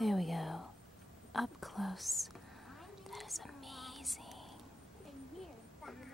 There we go. Up close. That is amazing.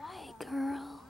Hi, girl.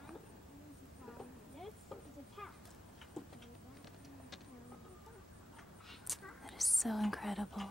That is so incredible.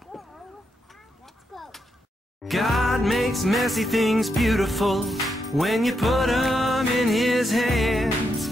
God makes messy things beautiful when you put them in His hands.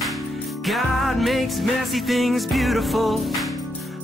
God makes messy things beautiful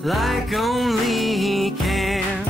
like only He can.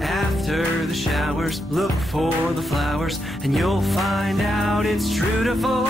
After the showers, look for the flowers, and you'll find out it's truthful.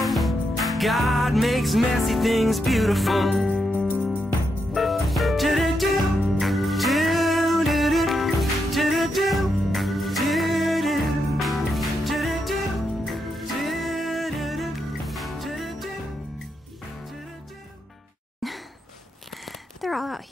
God makes messy things beautiful.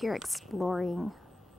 Here exploring.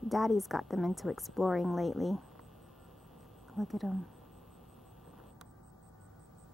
Daddy's got them into exploring lately. Look at him.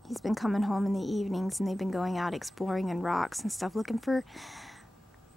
He's been coming home in the evenings and they've been going out exploring in rocks and stuff looking for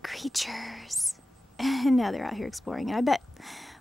creatures. And now they're out here exploring. And I bet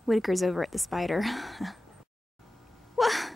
Whitaker's over at the spider. well,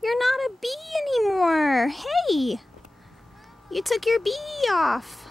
you're not a bee anymore. Hey, you took your bee off.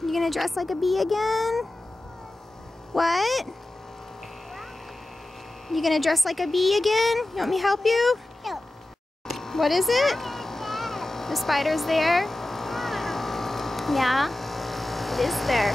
You gonna dress like a bee again? What? You gonna dress like a bee again? You want me help you? No. What is it? The spider's there? Yeah? It is there.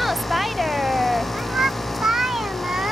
Oh, spider!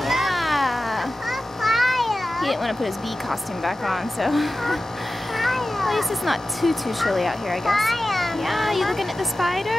Yeah! He didn't want to put his bee costume back on, so at least it's not too too chilly out here, I guess. Yeah, you looking at the spider?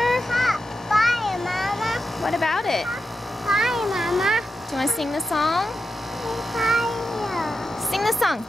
What about it? Do you want to sing the song? Sing the song.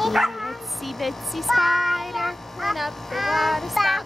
Itsy bitsy spider went up the water spout.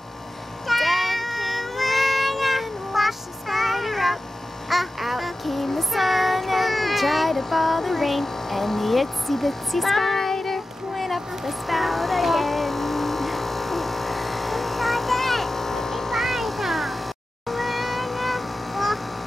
Down came the rain and washed the spider uh, out. Out came the sun and dried up all the rain. And the itsy bitsy spider went up the spout again.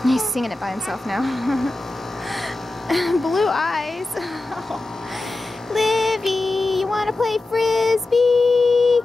He's singing it by himself now. Blue eyes. Livy, you want to play frisbee?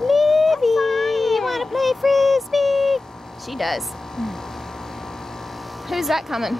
Livy, you want to play frisbee? She does. Who's that coming?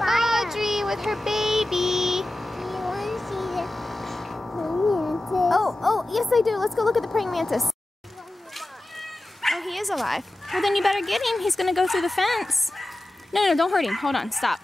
Audrey with her baby. Oh, oh, yes I do. Let's go look at the praying mantis. Oh, he is alive. Well, then you better get him. He's going to go through the fence. No, no, don't hurt him. Hold on. Stop.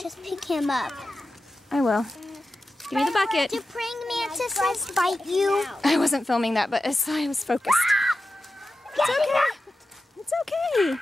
Just pick him up. I will. Give me the bucket. Do praying mantises bite you? I wasn't filming that, but I was focused. Ah! It's okay. It's okay.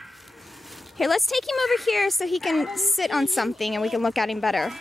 Here, let's take him over here so he can sit on something and we can look at him better.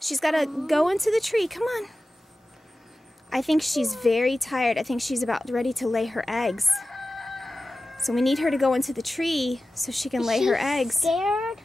She's got to go into the tree. Come on. I think she's very tired. I think she's about ready to lay her eggs. So we need her to go into the tree so she can lay her eggs. Scared?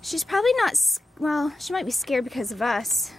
She's probably not, well, she might be scared because of us.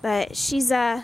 But she's, uh,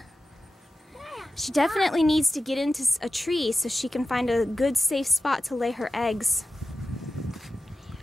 she definitely needs to get into a tree so she can find a good safe spot to lay her eggs.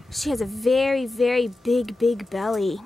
She has a very, very big, big belly.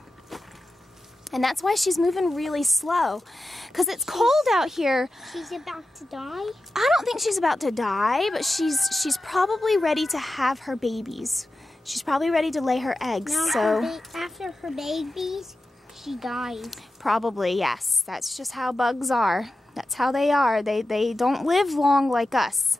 And that's why she's moving really slow. Because it's cold out here. She's about to die? I don't think she's about to die, but she's she's probably ready to have her babies. She's probably ready to lay her eggs. Now, so her after her babies, she dies. Probably, yes. That's just how bugs are. That's how they are. They they don't live long like us.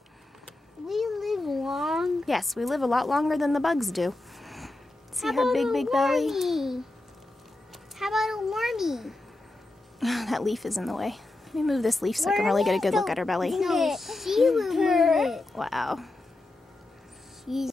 We live long. Yes, we live a lot longer than the bugs do. See How her big big belly? Wormy? How about a wormy? that leaf is in the way. Let me move this leaf so I can really get a good look at her belly. No, she will move it. Wow. She's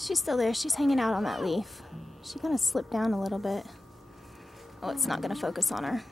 She's still there. She's hanging out on that leaf. She kind of slipped down a little bit. Oh, it's not going to focus on her.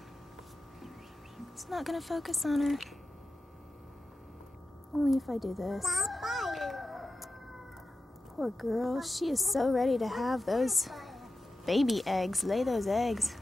It's not going to focus on her. Only if I do this. Poor girl. She is so ready to have those baby eggs. Lay those eggs.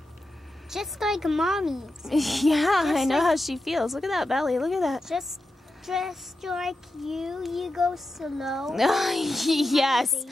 Just like mommy. yeah, I know like- how she feels. Look at that belly. Look at that. Just, just like you, you go slow. yes.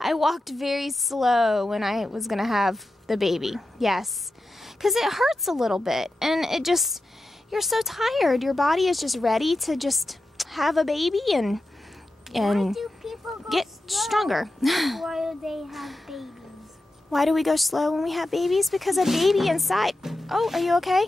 I walked very slow when I was going to have the baby. Yes. Because it hurts a little bit. And it just, you're so tired. Your body is just ready to just have a baby and, Why and do get slow stronger. While they have babies. Why do we go slow when we have babies? Because a baby inside. Oh, are you okay?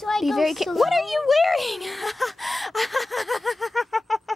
Do I Be go very slow? What are you wearing?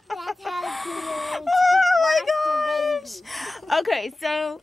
That's how to oh my gosh. Okay, so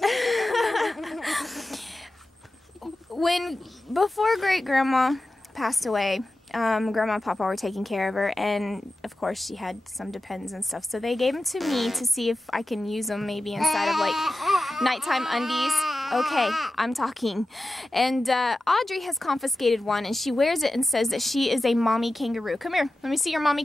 when before great grandma passed away, um, grandma and papa were taking care of her, and of course she had some depends and stuff. So they gave them to me to see if I can use them maybe inside of like nighttime undies. Okay, I'm talking. And uh, Audrey has confiscated one, and she wears it and says that she is a mommy kangaroo. Come here, let me see your mommy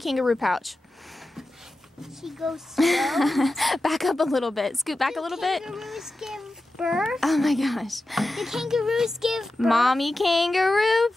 kangaroo pouch. She goes slow. Back up a little bit. Scoot back a little bit. Kangaroos give birth. Oh my gosh. The kangaroos give birth. Mommy kangaroo.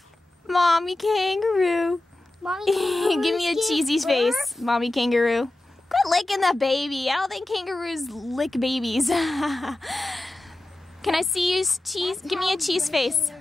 Mommy kangaroo. Mommy Give me a cheesy face, mommy kangaroo. Quit licking the baby. I don't think kangaroos lick babies. Can I see you cheese? Give me a cheese face.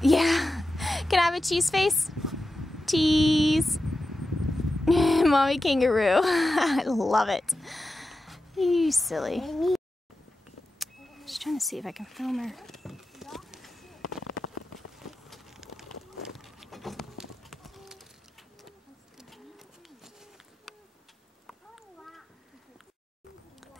Yeah. Can I have a cheese face? Cheese. mommy kangaroo. I love it. You silly. Just trying to see if I can film her.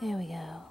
There we go.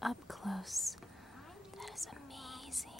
Up close. That is amazing.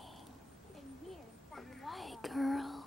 Hi, girl.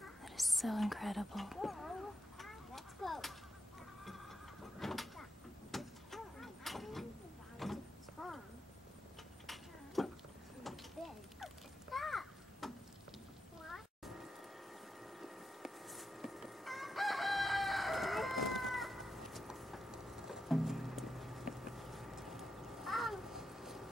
That is so incredible. Let's go.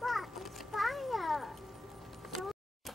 What? It's fire.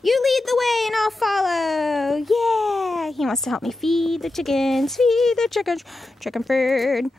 You lead the way and I'll follow. Yeah. He wants to help me feed the chickens. Feed the chickens. Chicken food.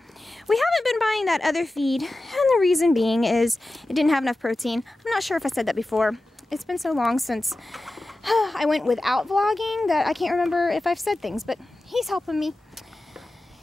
We haven't been buying that other feed. And the reason being is it didn't have enough protein. I'm not sure if I said that before. It's been so long since I went without vlogging that I can't remember if I've said things. But he's helping me.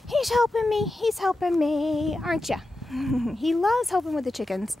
He's helping me. He's helping me. Aren't ya? he loves helping with the chickens.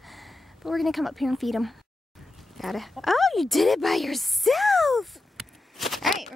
But we're to come up here and feed him. Gotta. Oh, you did it by yourself.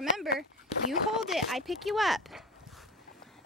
Remember, you hold it, I pick you up.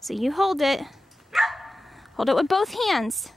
So you hold it. Hold it with both hands.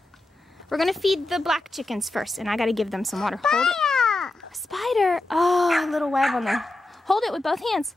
We're gonna feed the black chickens first, and I gotta give them some water. Hold it. Fire! Spider. Oh, a little web on there. Hold it with both hands.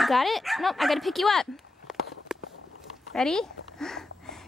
You got it? Nope, I gotta pick you up. Ready?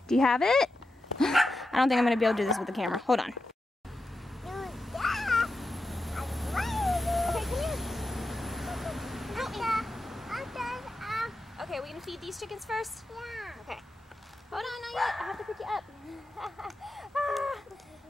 Do you have it? I don't think I'm gonna be able to do this with the camera. Hold on. Okay, we gonna feed these chickens first? Yeah. Okay. Hold on, not yet. I have to pick you up. Ah.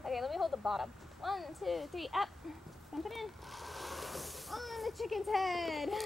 okay, let me hold the bottom. One, two, three, up. Dump it in. On the chicken's head. All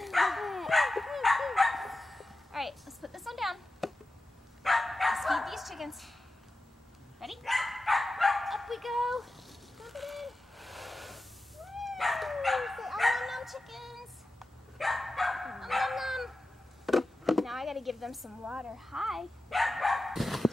right, let's put this one down. Let's feed these chickens. Ready? Up we go. Dump it in. Woo! Say, nom nom chickens. Om nom nom. Now I gotta give them some water. Hi.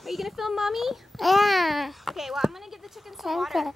Are you gonna film mommy? Yeah. Okay, well I'm gonna give the chickens some water.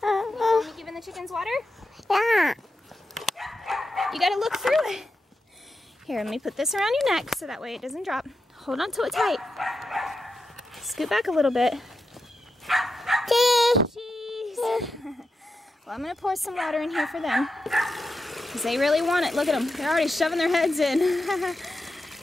Can you film me giving the chickens water? yeah. You gotta look through it. Here, let me put this around your neck so that way it doesn't drop. Hold on to it tight. Scoot back a little bit. Cheese. well, I'm gonna pour some water in here for them. Because they really want it. Look at them. They're already shoving their heads in.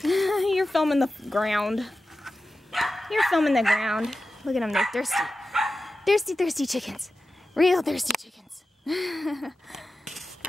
You're filming the ground. You're filming the ground. Look at them. They're thirsty. Thirsty, thirsty chickens. Real thirsty chickens. All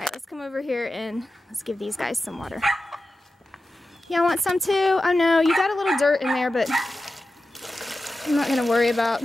right, let's come over here and let's give these guys some water. I want some too. Oh no, you got a little dirt in there, but I'm not gonna worry about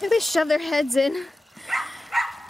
They shove their heads in.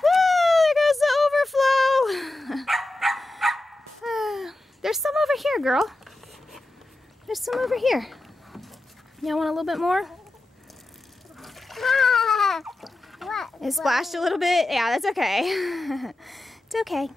Oh, there goes the overflow. Ah, there's some over here, girl. There's some over here. Y'all want a little bit more? What? It splashed a little bit. Yeah, that's okay. it's okay.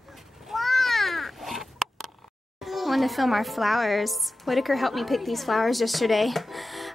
I wanted to film our flowers. Whitaker helped me pick these flowers yesterday.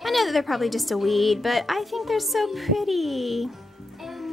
I know that they're probably just a weed, but I think they're so pretty.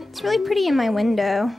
It's really pretty in my window.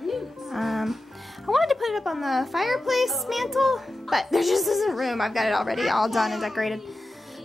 Um, I wanted to put it up on the fireplace mantle, but there just isn't room. I've got it already all done and decorated.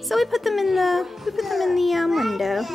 So we put them in the we put them in the um, window.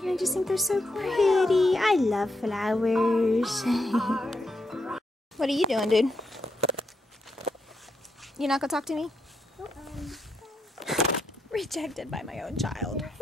And I just think they're so pretty. I love flowers. what are you doing, dude? You not gonna talk to me? Rejected by my own child.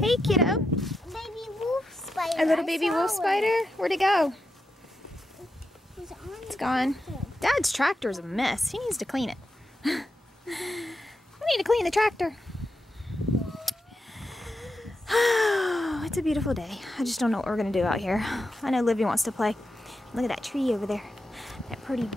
hey, kiddo. Baby wolf spider. A little baby wolf spider? Where'd it go? It's gone. Dad's tractor's a mess. He needs to clean it. We need to clean the tractor. it's a beautiful day. I just don't know what we're gonna do out here. I know Livy wants to play. Look at that tree over there. That pretty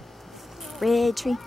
red tree.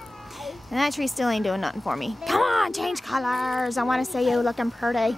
And that tree still ain't doing nothing for me. Come on, change colors. I want to say you looking pretty.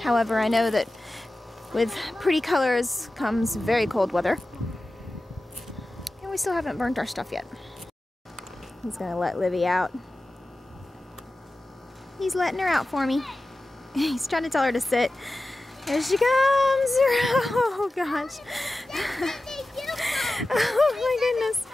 However, I know that with pretty colors comes very cold weather. And we still haven't burnt our stuff yet. He's gonna let Livy out. He's letting her out for me. He's trying to tell her to sit. There she comes! Oh gosh. oh my goodness.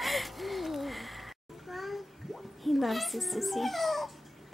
He loves his sissy.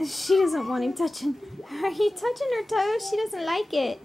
She doesn't want him touching. Are you touching her toes? She doesn't like it.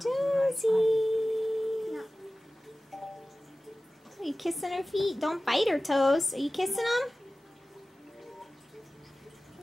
Josie. Are you kissing her feet? Don't bite her toes. Are you kissing them?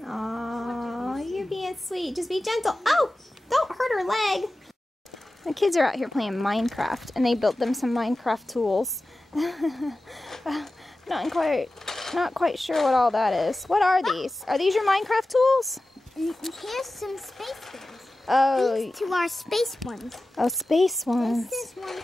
Oh, you're being sweet. Just be gentle. Oh, don't hurt her leg. The kids are out here playing Minecraft, and they built them some Minecraft tools. not quite, not quite sure what all that is. What are these? Are these your Minecraft tools? And Here's some space ones. Oh, These two are space ones. oh, space ones. This is one.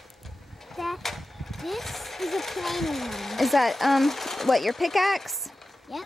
That. This is a plain one. Is that um, what your pickaxe? Yep.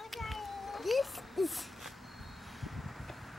This is.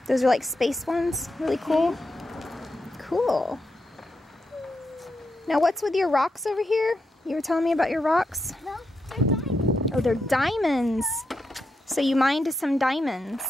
Those are like space ones. Really cool. Mm-hmm. Cool. Now, what's with your rocks over here? You were telling me about your rocks. Well, they're diamonds. Oh, they're diamonds. So you mined some diamonds.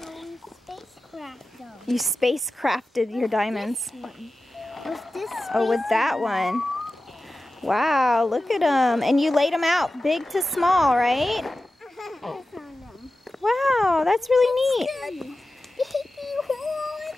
No spacecraft. You spacecrafted your diamonds. With this. Oh, with that one. Wow, look at them. And you laid them out big to small, right? I found them. Wow, that's really neat.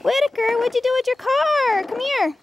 Whitaker, what'd you do with your car? Come here.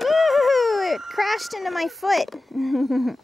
Woo! It crashed into my foot.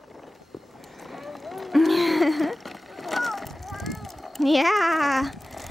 yeah.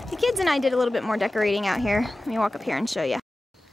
The kids and I did a little bit more decorating out here. Let me walk up here and show you.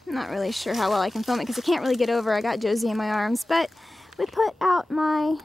I'm not really sure how well I can film it because I can't really get over. I got Josie in my arms, but we put out my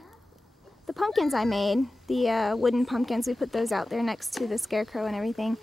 the pumpkins I made, the uh, wooden pumpkins. We put those out there next to the scarecrow and everything,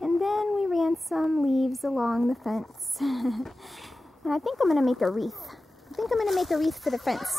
and then we ran some leaves along the fence. and I think I'm gonna make a wreath. I think I'm gonna make a wreath for the fence.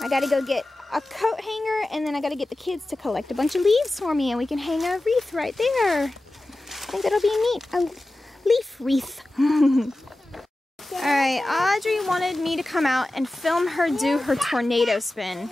I gotta go get a coat hanger, and then I gotta get the kids to collect a bunch of leaves for me, and we can hang a wreath right there. I think that'll be neat. A leaf wreath. All right, Audrey wanted me to come out and film her do her tornado spin.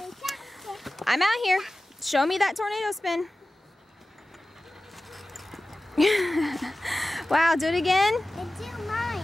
I'm out here. Show me that tornado spin. wow, do it again. And do mine.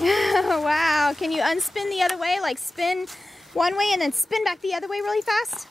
wow, can you unspin the other way? Like spin one way and then spin back the other way really fast?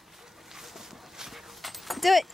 Do it.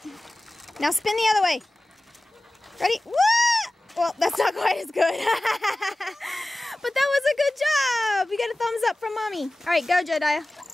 Now spin the other way. Ready? Woo! Well, that's not quite as good. but that was a good job. We got a thumbs up from mommy. All right, go, Jediah.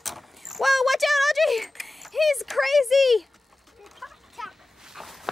Whoa, watch out, Audrey. He's crazy.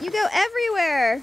You go everywhere.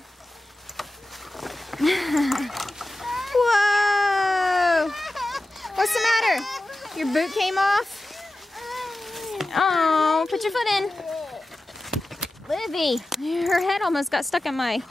Whoa. What's the matter? Your boot came off? Oh, put your foot in. Livy, her head almost got stuck in my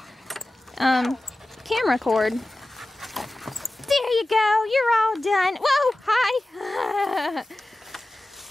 um, camera cord. There you go. You're all done. Whoa, hi.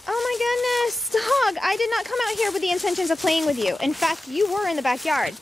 oh my goodness. Dog, I did not come out here with the intentions of playing with you. In fact, you were in the backyard.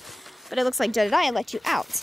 But it looks like Jedediah let you out.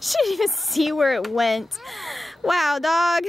she didn't even see where it went. Wow, dog.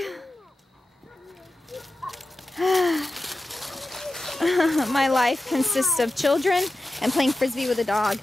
My life consists of children and playing frisbee with a dog.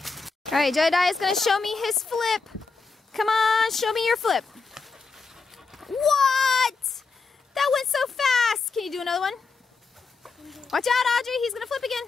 All right, Jedediah is gonna show me his flip. Come on, show me your flip. What? That went so fast. Can you do another one? Watch out, Audrey. He's gonna flip again.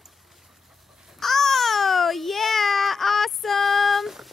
Oh, yeah, awesome.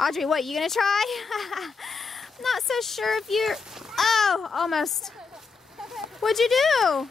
Audrey, what, you gonna try? Not so sure if you're, oh, almost. What'd you do?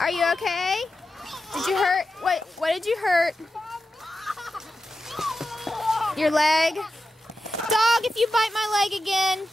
Are you okay? Did you hurt? What, what did you hurt? Your leg? Dog, if you bite my leg again,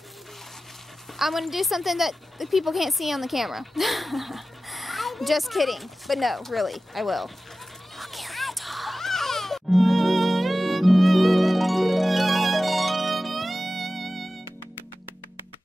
I'm gonna do something that the people can't see on the camera. Just kidding. But no, really, I will.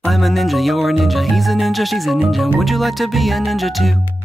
I'm a ninja, you're a ninja, he's a ninja, she's a ninja. Would you like to be a ninja too?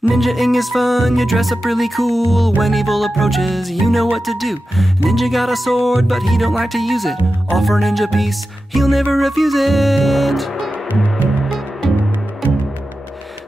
Ninja-ing is fun, you dress up really cool. When evil approaches, you know what to do. Ninja got a sword, but he don't like to use it. Offer ninja peace, he'll never refuse it.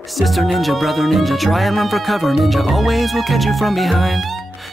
Sister ninja, brother ninja, try and run for cover. Ninja always will catch you from behind.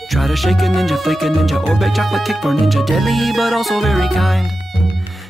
Try to shake a ninja, fake a ninja, or bake chocolate cake for ninja. Deadly, but also very kind.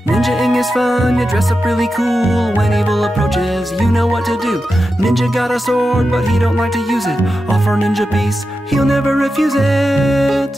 Ninja-ing is fun, you dress up really cool. When evil approaches, you know what to do. Ninja got a sword, but he don't like to use it. Offer ninja peace, he'll never refuse it.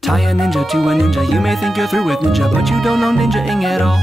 Tie a ninja to a ninja, you may think you're through with ninja, but you don't know ninja-ing at all.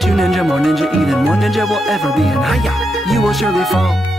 Two ninja, more ninja-y than one ninja will ever be, and hiya, you will surely fall.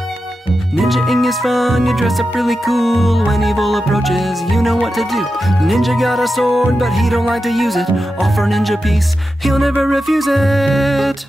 Ninja-ing is fun, you dress up really cool. When evil approaches, you know what to do. Ninja got a sword, but he don't like to use it. Offer ninja peace, he'll never refuse it.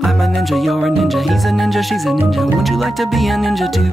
I'm a ninja, you're a ninja, he's a ninja, she's a ninja. Would you like to be a ninja too?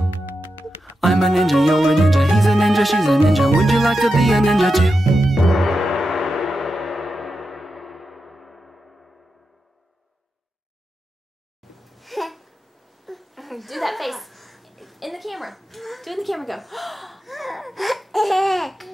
I'm a ninja, you're a ninja, he's a ninja, she's a ninja. Would you like to be a ninja too? Do that face. In the camera. Do it in the camera. Go.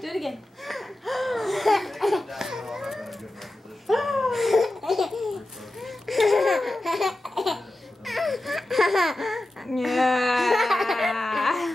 Do it again. Yeah.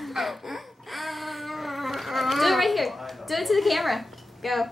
Do it right here. Do it to the camera. Go.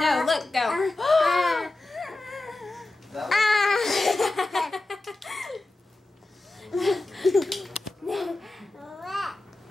No, look, go.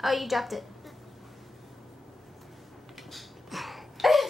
oh, you dropped it. I'm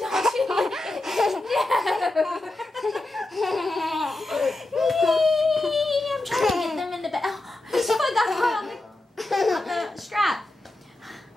trying to get them into bed. Oh, his foot got caught on the, on the strap.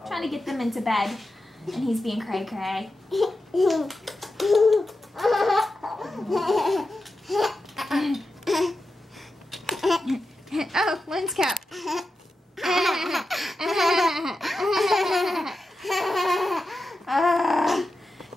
trying to get them into bed. And he's being cray cray. oh, lens cap. Ah,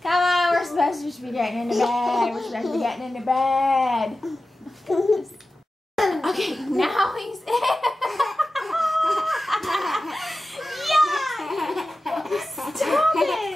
come on, we're supposed to be getting into bed. We're supposed to be getting into bed. Okay, now he's yeah. Stop it.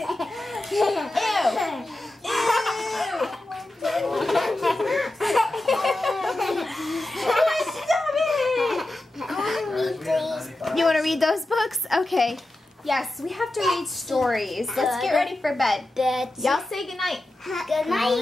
You want to read those books? Okay. Yes, we have to read stories. Let's get ready for bed. Betsy. Y'all say goodnight. Good night.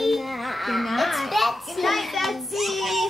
Good night. Betsy. Good night, Betsy.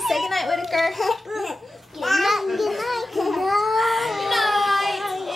Say goodnight, Whitaker. Good night. Good night. Good night. Good night.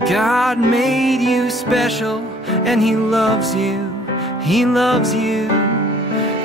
Ew. God made you special and He loves you. He loves you.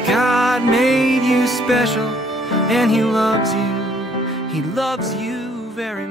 God made you special and He loves you. He loves you very much.